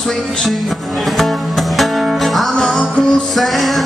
sweet tooth I'm Uncle Sam.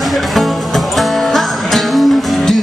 How do you do?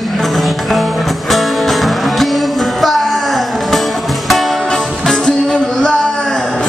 Give me five. Still alive.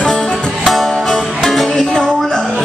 Ain't no love.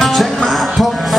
I'll Check my pulse.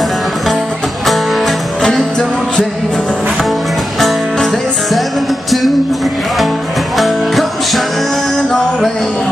It don't change. 喂。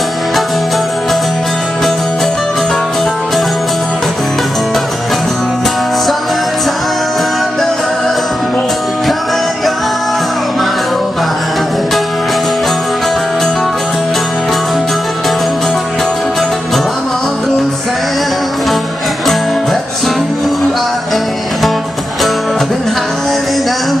Been hiding out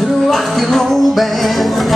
in a rock and roll band.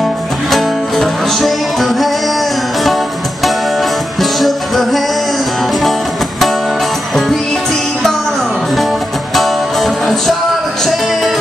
I shake her hand, I shook her hand. A BT Bonham, and Charlie Chan.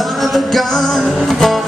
son of the gun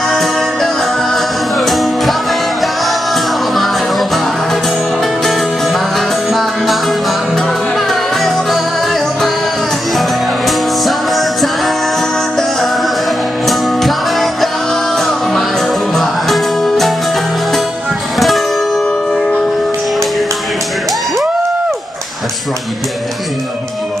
That's right, you deadheads, you know who you are.